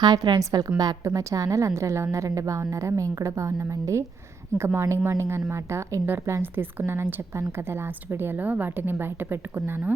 Hi friends welcome back to my channel అందరూ ఎలా ఉన్నారండి బాగున్నారా? మేము కూడా బాగున్నామండి. ఇంకా మార్నింగ్ మార్నింగ్ అనమాట ఇండోర్ ప్లాంట్స్ తీసుకున్నానని చెప్పాను కదా లాస్ట్ వీడియోలో వాటిని బయట పెట్టుకున్నాను.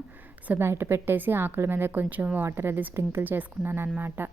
సో బయట పెట్టేసి ఆకుల మీద కొంచెం వాటర్ అది స్ప్రింకిల్ చేసుకున్నాను అనమాట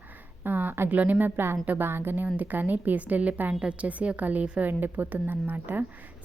అగ్లోనిమా ప్లాంట్ బాగానే ఉంది కానీ పీస్ లిల్లీ ప్లాంట్ వచ్చేసి ఒక లీఫ్ ఎండిపోతుంది అనమాట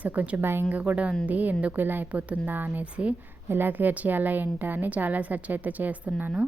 సో కొంచెం భయంగా కూడా ఉంది. ఎందుకు ఇలా అయిపోతుందా అనేసి ఎలా కేర్ చేయాలా ఏంటా అని చాలా సెర్చ్ అయితే చేస్తున్నాను.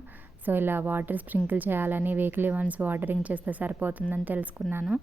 సో ఇలా వాటర్ స్ప్రింకిల్ చేయాలని వీక్లీ వన్స్ వాటరింగ్ చేస్తే సరిపోతుందని తెలుసుకున్నాను.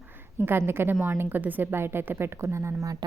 ఇంకా అందుకనే మార్నింగ్ కొద్దిసేపు బయట అయితే పెట్టుకున్నాను అనమాట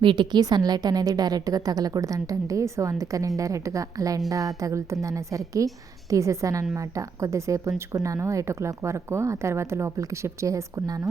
వీటికి సన్లైట్ అనేది డైరెక్ట్గా తగలకూడదంటండి. సో అందుకని డైరెక్ట్గా అలా ఎండ తగులుతుంది అనేసరికి తీసేసాను అనమాట కొద్దిసేపు ఉంచుకున్నాను ఎయిట్ ఓ క్లాక్ వరకు. ఆ తర్వాత లోపలికి షిఫ్ట్ చేసేసుకున్నాను.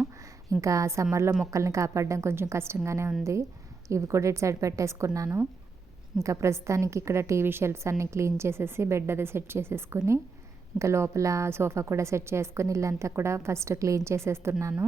ఇంకా సమ్మర్లో మొక్కల్ని కాపాడడం కొంచెం కష్టంగానే ఉంది. ఇవి కూడా ఇటు సైడ్ పెట్టేసుకున్నాను. ఇంకా ప్రస్తుతానికి ఇక్కడ టీవీ షెల్ఫ్స్ అన్నీ క్లీన్ చేసేసి బెడ్ అది సెట్ చేసేసుకొని ఇంకా లోపల సోఫా కూడా సెట్ చేసుకొని ఇల్లంతా కూడా ఫస్ట్ క్లీన్ చేసేస్తున్నాను.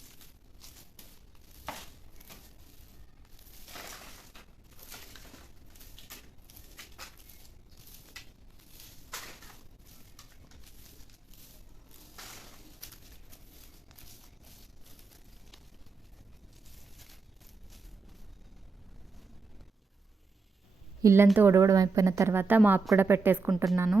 ఇల్లంతా ఉడవడం అయిపోయిన తర్వాత మాప్ కూడా పెట్టేసుకుంటున్నాను.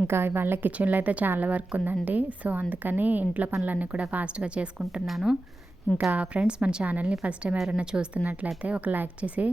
ఇంకా ఇవాళ కిచెన్లో అయితే చాలా వర్క్ ఉందండి. సో అందుకని ఇంట్లో పనులన్నీ కూడా ఫాస్ట్గా చేసుకుంటున్నాను. ఇంకా ఫ్రెండ్స్ మన ఛానల్ని ఫస్ట్ టైం ఎవరైనా చూస్తున్నట్లయితే ఒక లైక్ చేసి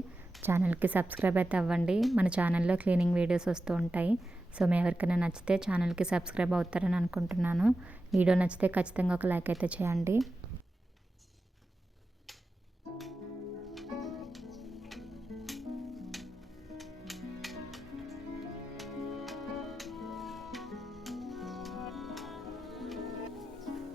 ఛానల్కి సబ్స్క్రైబ్ అయితే అవ్వండి. మన ఛానల్లో క్లీనింగ్ వీడియోస్ వస్తూ ఉంటాయి. సో మీ ఎవరికైనా నచ్చితే ఛానల్కి సబ్స్క్రైబ్ అవుతారని అనుకుంటున్నాను. వీడియో నచ్చితే ఖచ్చితంగా ఒక లైక్ అయితే చేయండి.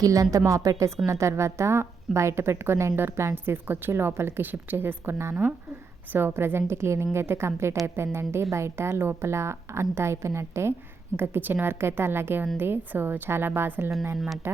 ఇంక ఇల్లంతా మా పెట్టేసుకున్న తర్వాత బయట పెట్టుకొని ఇండోర్ ప్లాంట్స్ తీసుకొచ్చి లోపలికి షిఫ్ట్ చేసేసుకున్నాను. సో ప్రజెంట్ క్లీనింగ్ అయితే కంప్లీట్ అయిపోయిందండి. బయట లోపల అంతా అయిపోయినట్టే. ఇంకా కిచెన్ వర్క్ అయితే అలాగే ఉంది. సో చాలా బాసనలు ఉన్నాయన్నమాట.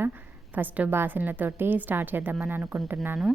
ఫస్ట్ బాసనలతోటి స్టార్ట్ చేద్దామని అనుకుంటున్నాను.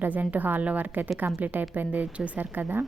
ప్రజెంట్ హాల్లో వర్క్ అయితే కంప్లీట్ అయిపోయింది చూసారు కదా.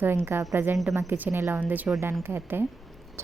సో ఇంకా ప్రజెంట్ మా కిచెన్ ఇలా ఉంది చూడడానికి అయితే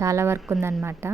చాలా వర్క్ ఉందన్నమాట.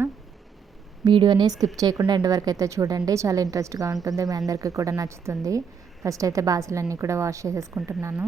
వీడియోని స్కిప్ చేయకుండా ఎండ్ వరకు అయితే చూడండి. చాలా ఇంట్రెస్ట్గా ఉంటుంది. మీ అందరికీ కూడా నచ్చుతుంది. ఫస్ట్ అయితే బాసలన్నీ కూడా వాష్ చేసేసుకుంటున్నాను.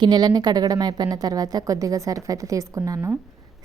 గిన్నెలన్నీ కడగడం అయిపోయిన తర్వాత కొద్దిగా సర్ఫ్ అయితే తీసుకున్నాను.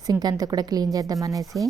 సింక్ అంతా కూడా క్లీన్ చేద్దామనేసి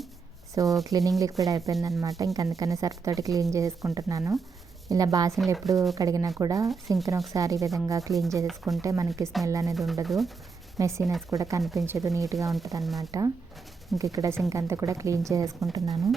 సో క్లీనింగ్ లిక్విడ్ అయిపోయిందనమాట ఇంకందుకనే సర్ఫ్ తోటి క్లీన్ చేసుకుంటున్నాను ఇలా బాసనలు ఎప్పుడు కడిగినా కూడా సింక్ని ఒకసారి ఈ విధంగా క్లీన్ చేసుకుంటే మనకి స్మెల్ అనేది ఉండదు. మెస్సీనెస్ కూడా కనిపించదు నీట్గా ఉంటుంది అనమాట ఇంక ఇక్కడ సింక్ అంతా కూడా క్లీన్ చేసుకుంటున్నాను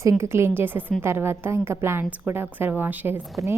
సింక్ క్లీన్ చేసేసిన తర్వాత ఇంకా ప్లాంట్స్ కూడా ఒకసారి వాష్ చేసుకుని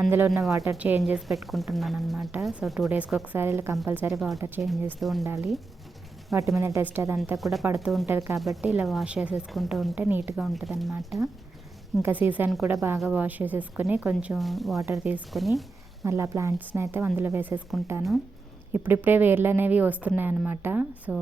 అందులో ఉన్న వాటర్ చేంజ్ చేసి పెట్టుకుంటున్నాను అనమాట సో టూ డేస్కి ఒకసారి ఇలా కంపల్సరీ వాటర్ చేంజ్ చేస్తూ ఉండాలి. వాటి మీద డస్ట్ అదంతా కూడా పడుతూ ఉంటుంది కాబట్టి ఇలా వాష్ చేసేసుకుంటూ ఉంటే నీట్గా ఉంటుంది అనమాట ఇంకా సీసాని కూడా బాగా వాష్ చేసేసుకొని కొంచెం వాటర్ తీసుకొని మళ్ళీ ఆ ప్లాంట్స్ని అయితే అందులో వేసేసుకుంటాను. ఇప్పుడిప్పుడే వేర్లు అనేవి వస్తున్నాయి అనమాట సో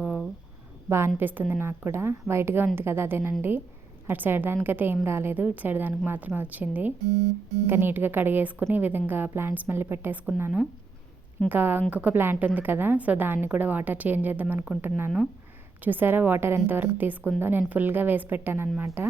బాగా అనిపిస్తుంది నాకు కూడా. వైట్గా ఉంది కదా అదేనండి. అటు సైడ్ దానికైతే ఏం రాలేదు ఇటు సైడ్ దానికి మాత్రమే వచ్చింది. ఇంకా నీట్గా కడిగేసుకుని ఈ విధంగా ప్లాంట్స్ మళ్ళీ పెట్టేసుకున్నాను. ఇంకా ఇంకొక ప్లాంట్ ఉంది కదా సో దాన్ని కూడా వాటర్ చేంజ్ చేద్దాం అనుకుంటున్నాను. చూసారా వాటర్ ఎంతవరకు తీసుకుందో? నేను ఫుల్గా వేసి పెట్టాను అనమాట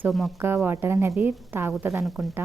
సో మొక్క వాటర్ అనేది తాగుతుంది అనుకుంటా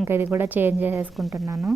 ఇంకా ఇది కూడా చేంజ్ చేసేసుకుంటున్నాను.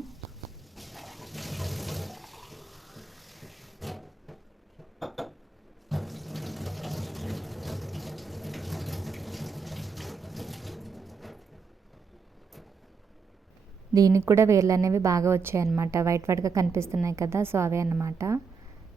దీనికి కూడా వేర్లు అనేవి బాగా వచ్చాయి అనమాట వైట్ వైట్గా కనిపిస్తున్నాయి కదా సో అవే అనమాట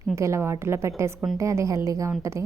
ఇంక ఇలా వాటర్లో పెట్టేసుకుంటే అది హెల్దీగా ఉంటుంది.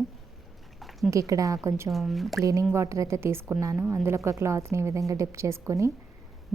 ఇంక ఇక్కడ కొంచెం క్లీనింగ్ వాటర్ అయితే తీసుకున్నాను. అందులో ఒక క్లాత్ని ఈ విధంగా డిప్ చేసుకొని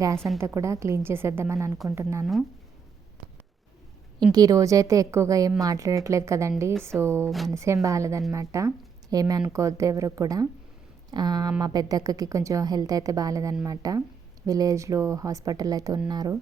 గ్యాస్ అంతా కూడా క్లీన్ చేసేద్దామని అనుకుంటున్నాను. ఇంక ఈ రోజైతే ఎక్కువగా ఏం మాట్లాడట్లేదు కదండి సో మనసేం బాగాలేదనమాట ఏమీ అనుకోవద్దు ఎవరు కూడా. మా పెద్దక్కకి కొంచెం హెల్త్ అయితే బాగాలేదనమాట విలేజ్లో హాస్పిటల్ అయితే ఉన్నారు.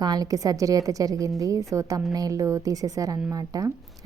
కాలికి సర్జరీ అయితే జరిగింది. సో తమ్నేళ్ళు తీసేశారనమాట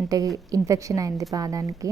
అంటే ఇన్ఫెక్షన్ అయింది పాదానికి.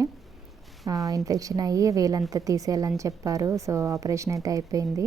ఇన్ఫెక్షన్ అయ్యి వేలంతా తీసేయాలని చెప్పారు. సో ఆపరేషన్ అయితే అయిపోయింది.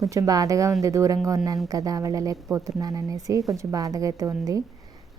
కొంచెం బాధగా ఉంది. దూరంగా ఉన్నాను కదా వెళ్ళలేకపోతున్నాను అనేసి కొంచెం బాధగా అయితే ఉంది.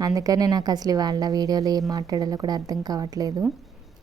అందుకనే నాకు అసలు వాళ్ళ వీడియోలో ఏం మాట్లాడాలో కూడా అర్థం కావట్లేదు.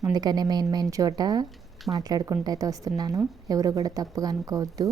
అందుకనే మెయిన్ మెయిన్ చోట మాట్లాడుకుంటూ అయితే వస్తున్నాను. ఎవరు కూడా తప్పుగా అనుకోవద్దు.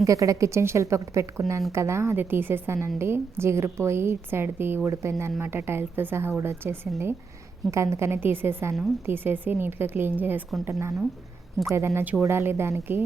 ఇంకక్కడ కిచెన్ షెల్ఫ్ ఒకటి పెట్టుకున్నాను కదా అది తీసేసానండి. జిగురుపోయి ఇటు సైడ్ది ఊడిపోయింది అనమాట టైల్స్తో సహా ఊడొచ్చేసింది. ఇంకా అందుకనే తీసేసాను. తీసేసి నీట్గా క్లీన్ చేసుకుంటున్నాను. ఇంకా ఏదన్నా చూడాలి దానికి.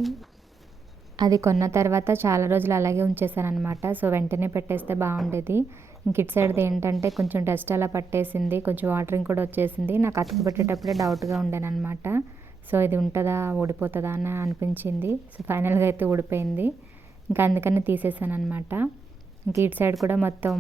అది కొన్న తర్వాత చాలా రోజులు అలాగే ఉంచేసాను అనమాట సో వెంటనే పెట్టేస్తే బాగుండేది. ఇంక ఇటు సైడ్ది ఏంటంటే కొంచెం డస్ట్ అలా పట్టేసింది కొంచెం వాటరింగ్ కూడా వచ్చేసింది. నాకు అతను పెట్టేటప్పుడే డౌట్గా ఉండేనమాట సో ఇది ఉంటుందా ఊడిపోతుందా అని అనిపించింది. సో ఫైనల్గా అయితే ఊడిపోయింది. ఇంకా అందుకని తీసేసాను అనమాట ఇంక ఇటు సైడ్ కూడా మొత్తం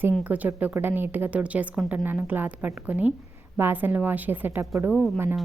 సింక్ చుట్టూ కూడా నీట్గా తుడిచేసుకుంటున్నాను క్లాత్ పట్టుకొని. బాసనలు వాష్ చేసేటప్పుడు మనం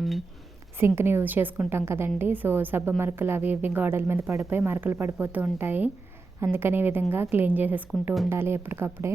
సింక్ని యూజ్ చేసుకుంటాం కదండి. సో సబ్బు మరకలు అవి ఇవి గోడల మీద పడిపోయి మరకలు పడిపోతూ ఉంటాయి. అందుకని ఈ విధంగా క్లీన్ చేసేసుకుంటూ ఉండాలి ఎప్పటికప్పుడే.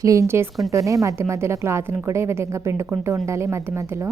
క్లీన్ చేసుకుంటూనే మధ్య మధ్యలో క్లాత్ని కూడా ఈ విధంగా పిండుకుంటూ ఉండాలి మధ్య మధ్యలో.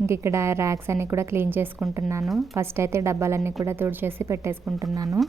ఇంక ఇక్కడ ర్యాక్స్ అన్నీ కూడా క్లీన్ చేసుకుంటున్నాను. ఫస్ట్ అయితే డబ్బాలన్నీ కూడా తుడిచేసి పెట్టేసుకుంటున్నాను.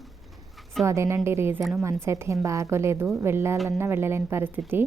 సో అదేనండి రీజను మనసు అయితే ఏం బాగోలేదు. వెళ్ళాలన్నా వెళ్ళలేని పరిస్థితి.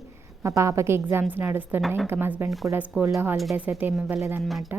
మా పాపకి ఎగ్జామ్స్ నడుస్తున్నాయి. ఇంకా మా హస్బెండ్ కూడా స్కూల్లో హాలిడేస్ అయితే ఏమి ఇవ్వలేదన్నమాట.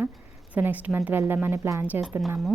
సో నెక్స్ట్ మంత్ వెళ్దామని ప్లాన్ చేస్తున్నాము.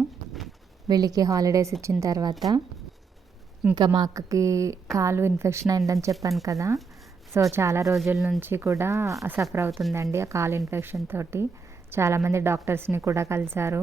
వీళ్ళకి హాలిడేస్ ఇచ్చిన తర్వాత ఇంకా మా అక్కకి కాలు ఇన్ఫెక్షన్ అయిందని చెప్పాను కదా. సో చాలా రోజుల నుంచి కూడా సఫర్ అవుతుందండి ఆ కాలు ఇన్ఫెక్షన్ తోటి. చాలామంది డాక్టర్స్ని కూడా కలిశారు.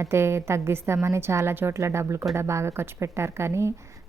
అయితే తగ్గిస్తామని చాలా చోట్ల డబ్బులు కూడా బాగా ఖర్చు పెట్టారు కానీ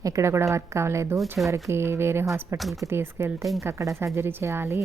ఎక్కడ కూడా వర్క్ అవ్వలేదు చివరికి వేరే హాస్పిటల్కి తీసుకెళ్తే ఇంక అక్కడ సర్జరీ చేయాలి.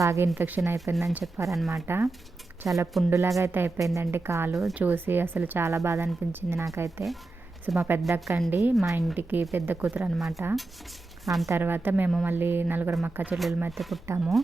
బాగా ఇన్ఫెక్షన్ అయిపోయిందని చెప్పారనమాట చాలా పుండులాగా అయితే అయిపోయిందండి కాలు. చూసి అసలు చాలా బాధ అనిపించింది నాకైతే. సో మా పెద్దక్క అండి మా ఇంటికి పెద్ద కూతురు అనమాట ఆ తర్వాత మేము మళ్ళీ నలుగురు మక్క చెల్లెలు అయితే పుట్టాము.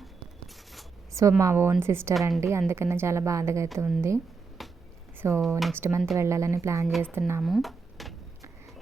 సో మా ఓన్ సిస్టర్ అండి అందుకనే చాలా బాధగా అయితే ఉంది. సో నెక్స్ట్ మంత్ వెళ్ళాలని ప్లాన్ చేస్తున్నాము.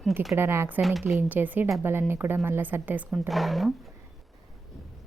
ఇంక ఇక్కడ ర్యాక్స్ అన్ని క్లీన్ చేసి డబ్బాలన్నీ కూడా మళ్ళీ సర్దేసుకుంటున్నాను.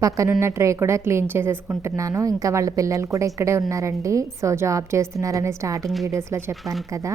పక్కనున్న ట్రే కూడా క్లీన్ చేసేసుకుంటున్నాను. ఇంకా వాళ్ళ పిల్లలు కూడా ఇక్కడే ఉన్నారండి. సో జాబ్ చేస్తున్నారని స్టార్టింగ్ వీడియోస్లో చెప్పాను కదా.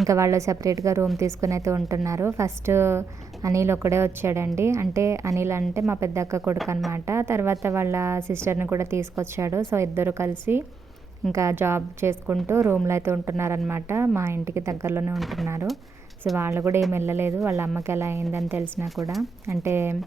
ఇంకా వాళ్ళు సపరేట్గా రూమ్ తీసుకుని అయితే ఉంటున్నారు. ఫస్ట్ అనిల్ ఒకడే వచ్చాడండి. అంటే అనిల్ అంటే మా పెద్ద అక్క కొడుకు అనమాట తర్వాత వాళ్ళ సిస్టర్ని కూడా తీసుకొచ్చాడు. సో ఇద్దరు కలిసి ఇంకా జాబ్ చేసుకుంటూ రూమ్లో అయితే ఉంటున్నారనమాట మా ఇంటికి దగ్గరలోనే ఉంటున్నారు. సో వాళ్ళు కూడా ఏం వెళ్ళలేదు. వాళ్ళ అమ్మకి ఎలా అయిందని తెలిసినా కూడా. అంటే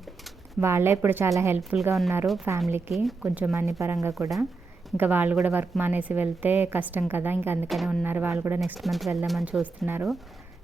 వాళ్ళే ఇప్పుడు చాలా హెల్ప్ఫుల్గా ఉన్నారు ఫ్యామిలీకి కొంచెం మనీ పరంగా కూడా. ఇంకా వాళ్ళు కూడా వర్క్ మానేసి వెళ్తే కష్టం కదా. ఇంకా అందుకనే ఉన్నారు. వాళ్ళు కూడా నెక్స్ట్ మంత్ వెళ్దామని చూస్తున్నారు.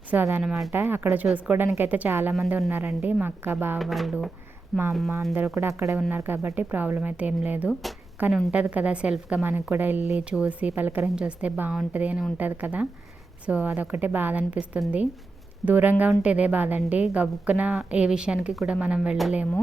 సో అదనమాట. అక్కడ చూసుకోవడానికి అయితే చాలామంది ఉన్నారండి. మా అక్క బావ వాళ్ళు మా అమ్మ అందరూ కూడా అక్కడే ఉన్నారు కాబట్టి ప్రాబ్లం అయితే ఏం లేదు. కానీ ఉంటుంది కదా సెల్ఫ్గా మనకు కూడా వెళ్ళి చూసి పలకరించి వస్తే బాగుంటుంది అని ఉంటుంది కదా. సో అదొకటే బాధ అనిపిస్తుంది. దూరంగా ఉంటే ఇదే బాధ అండి. గబుక్కున ఏ విషయానికి కూడా మనం వెళ్ళలేము.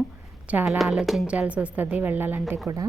చాలా ఆలోచించాల్సి వస్తుంది వెళ్ళాలంటే కూడా.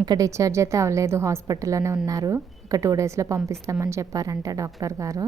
ఇంకా డిశ్చార్జ్ అయితే అవ్వలేదు. హాస్పిటల్లోనే ఉన్నారు. ఒక టూ డేస్లో పంపిస్తామని చెప్పారంట డాక్టర్ గారు.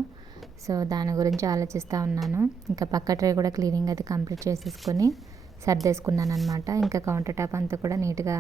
సో దాని గురించి ఆలోచిస్తూ ఉన్నాను. ఇంకా పక్క ట్రే కూడా క్లీనింగ్ అయితే కంప్లీట్ చేసేసుకొని సర్దేసుకున్నాను అనమాట ఇంకా కౌంటర్ టాప్ అంతా కూడా నీట్గా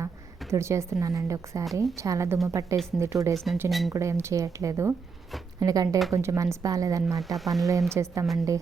తుడిచేస్తున్నానండి ఒకసారి. చాలా దుమ్ము పట్టేసింది టూ డేస్ నుంచి నేను కూడా ఏం చేయట్లేదు. ఎందుకంటే కొంచెం మనసు బాగాలేదనమాట పనులు ఏం చేస్తామండి?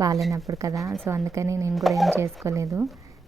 బాగాలేనప్పుడు కదా. సో అందుకని నేను కూడా ఏం చేసుకోలేదు.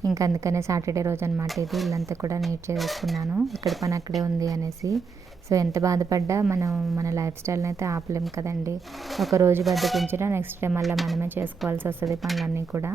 ఇంకా అందుకనే సాటర్డే రోజు అనమాట ఇది. ఇల్లంతా కూడా నీట్ చేసుకున్నాను. ఇక్కడ పని అక్కడే ఉంది అనేసి. సో ఎంత బాధపడ్డా మనం మన లైఫ్ స్టైల్ని అయితే ఆపలేం కదండి. ఒక రోజు బద్దకించినా నెక్స్ట్ డే మళ్ళీ మనమే చేసుకోవాల్సి వస్తుంది పనులన్నీ కూడా.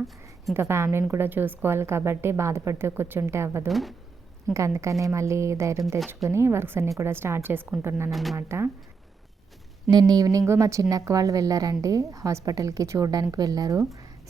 ఇంకా ఫ్యామిలీని కూడా చూసుకోవాలి కాబట్టి బాధపడుతూ కూర్చుంటే అవ్వదు. ఇంకా అందుకనే మళ్ళీ ధైర్యం తెచ్చుకొని వర్క్స్ అన్నీ కూడా స్టార్ట్ చేసుకుంటున్నాను అనమాట నేను ఈవినింగ్ మా చిన్నక్క వాళ్ళు వెళ్ళారండి. హాస్పిటల్కి చూడడానికి వెళ్ళారు.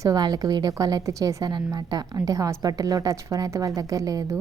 సో వాళ్ళకి వీడియో కాల్ అయితే చేశానమాట అంటే హాస్పిటల్లో టచ్ ఫోన్ అయితే వాళ్ళ దగ్గర లేదు.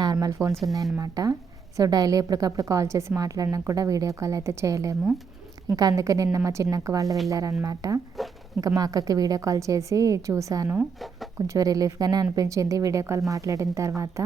నార్మల్ ఫోన్స్ ఉన్నాయన్నమాట. సో డైలీ ఎప్పటికప్పుడు కాల్ చేసి మాట్లాడినా కూడా వీడియో కాల్ అయితే చేయలేము. ఇంకా అందుకే నిన్న మా చిన్నక్క వాళ్ళు వెళ్ళారనమాట ఇంకా మా అక్కకి వీడియో కాల్ చేసి చూశాను. కొంచెం రిలీఫ్గానే అనిపించింది వీడియో కాల్ మాట్లాడిన తర్వాత.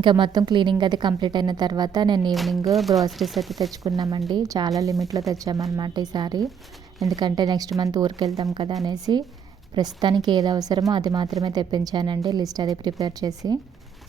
ఇంకా మొత్తం క్లీనింగ్ అది కంప్లీట్ అయిన తర్వాత నేను ఈవినింగ్ గ్రోసరీస్ అయితే తెచ్చుకున్నామండి. చాలా లిమిట్లో తెచ్చామన్నమాట ఈసారి ఎందుకంటే నెక్స్ట్ మంత్ ఊరికి వెళ్తాం కదా అనేసి ప్రస్తుతానికి ఏది అవసరమో అది మాత్రమే తెప్పించానండి లిస్ట్ అది ప్రిపేర్ చేసి.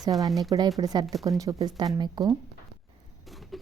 సో అవన్నీ కూడా ఇప్పుడు సర్దుకొని చూపిస్తాను మీకు.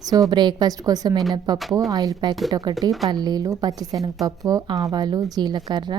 సో బ్రేక్ఫాస్ట్ కోసం మినప్పప్పు ఆయిల్ ప్యాకెట్ ఒకటి పల్లీలు పచ్చిశనగపప్పు ఆవాలు జీలకర్ర.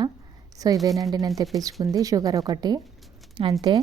సో ఇవేనండి నేను తెప్పించుకుంది షుగర్ ఒకటి. అంతే.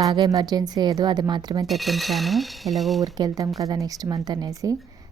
బాగా ఎమర్జెన్సీ ఏదో అది మాత్రమే తెప్పించాను. ఎలాగో ఊరికి వెళ్తాం కదా నెక్స్ట్ మంత్ అనేసి.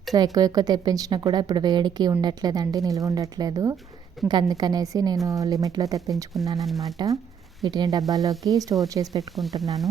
సో ఎక్కువ ఎక్కువ తెప్పించినా కూడా ఇప్పుడు వేడికి ఉండట్లేదండి నిల్వ ఉండట్లేదు. ఇంకా అందుకనేసి నేను లిమిట్లో తెప్పించుకున్నాను అనమాట వీటిని డబ్బాలోకి స్టోర్ చేసి పెట్టుకుంటున్నాను.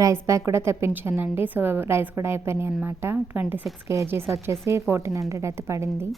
రైస్ బ్యాగ్ కూడా తెప్పించానండి. సో రైస్ కూడా అయిపోయినాయి అనమాట ట్వంటీ సిక్స్ కేజీస్ వచ్చేసి ఫోర్టీన్ హండ్రెడ్ అయితే పడింది.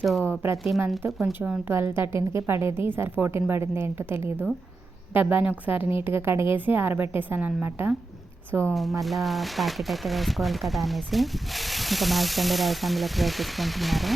సో ప్రతి మంత్ కొంచెం ట్వెల్వ్ థర్టీన్కి పడేది. ఈసారి ఫోర్టీన్ పడింది ఏంటో తెలియదు డబ్బాని ఒకసారి నీట్గా కడిగేసి ఆరబెట్టేసాను అనమాట సో మళ్ళా ప్యాకెట్ అయితే వేసుకోవాలి కదా అనేసి ఇంకా మా హస్బెండ్ రైస్ అందులోకి వేసేసుకుంటున్నారు.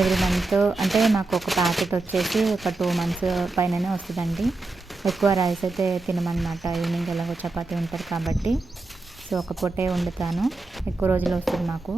ఎవ్రీ మంత్ అంటే మాకు ఒక ప్యాకెట్ వచ్చేసి ఒక టూ మంత్స్ పైననే వస్తుందండి. ఎక్కువ రైస్ అయితే తినమన్నమాట. ఈవినింగ్ ఎలాగో చపాతీ ఉంటుంది కాబట్టి. సో ఒక పొట్టే వండుతాను. ఎక్కువ రోజులు వస్తుంది మాకు.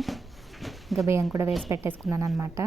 ఇంకా బియ్యం కూడా వేసి పెట్టేసుకున్నాను అనమాట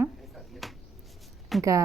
ఇంకా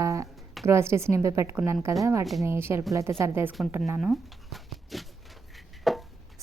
గ్రోసరీస్ నింపి పెట్టుకున్నాను కదా వాటిని షెల్ఫ్లో అయితే సర్దేసుకుంటున్నాను.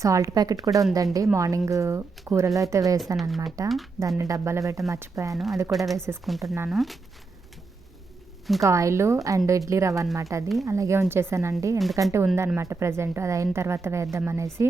సాల్ట్ ప్యాకెట్ కూడా ఉందండి. మార్నింగ్ కూరలో అయితే వేసాను అనమాట దాన్ని డబ్బాలో పెట్టి మర్చిపోయాను. అది కూడా వేసేసుకుంటున్నాను. ఇంకా ఆయిల్ అండ్ ఇడ్లీ రవ్వ అనమాట అది. అలాగే ఉంచేసానండి. ఎందుకంటే ఉందన్నమాట ప్రజెంట్ అది అయిన తర్వాత వేద్దాం అనేసి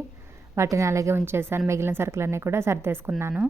వాటిని అలాగే ఉంచేసాను. మిగిలిన సరుకులన్నీ కూడా సర్దేసుకున్నాను.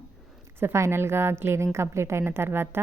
సో ఫైనల్గా క్లీనింగ్ కంప్లీట్ అయిన తర్వాత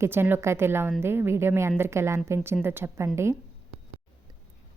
కిచెన్ లుక్ అయితే ఇలా ఉంది. వీడియో మీ అందరికి ఎలా అనిపించిందో చెప్పండి.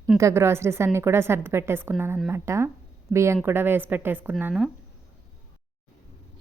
ఇంకా గ్రాసరీస్ అన్నీ కూడా సర్ది పెట్టేసుకున్నాను అనమాట బియ్యం కూడా వేసి పెట్టేసుకున్నాను.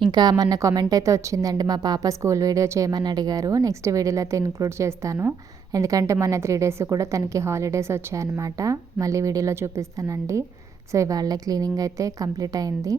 ఇంకా మొన్న కామెంట్ అయితే వచ్చిందండి మా పాప స్కూల్ వీడియో చేయమని అడిగారు. నెక్స్ట్ వీడియోలో అయితే ఇంక్లూడ్ చేస్తాను. ఎందుకంటే మొన్న త్రీ డేస్ కూడా తనకి హాలిడేస్ వచ్చాయన్నమాట. మళ్ళీ వీడియోలో చూపిస్తానండి. సో ఇవాళ క్లీనింగ్ అయితే కంప్లీట్ అయింది.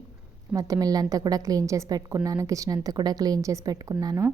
మొత్తం ఇల్లంతా కూడా క్లీన్ చేసి పెట్టుకున్నాను. కిచెన్ అంతా కూడా క్లీన్ చేసి పెట్టుకున్నాను.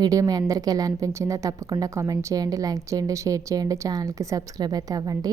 వీడియో మీ అందరికీ ఎలా అనిపించిందో తప్పకుండా కామెంట్ చేయండి లైక్ చేయండి షేర్ చేయండి. ఛానల్కి సబ్స్క్రైబ్ అయితే అవ్వండి.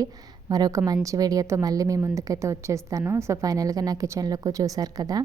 మరొక మంచి వీడియోతో మళ్ళీ మీ ముందుకైతే వచ్చేస్తాను. సో ఫైనల్గా నా కిచెన్లోకి చూసారు కదా.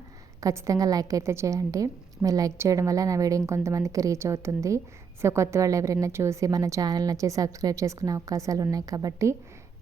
ఖచ్చితంగా లైక్ అయితే చేయండి. మీరు లైక్ చేయడం వల్ల నా వీడియో ఇంకొంతమందికి రీచ్ అవుతుంది. సో కొత్త వాళ్ళు ఎవరైనా చూసి మన ఛానల్ నచ్చి సబ్స్క్రైబ్ చేసుకునే అవకాశాలు ఉన్నాయి కాబట్టి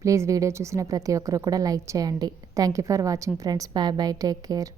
ప్లీజ్ వీడియో చూసిన ప్రతి ఒక్కరు కూడా లైక్ చేయండి. Thank you for watching friends. Bye bye. Take care.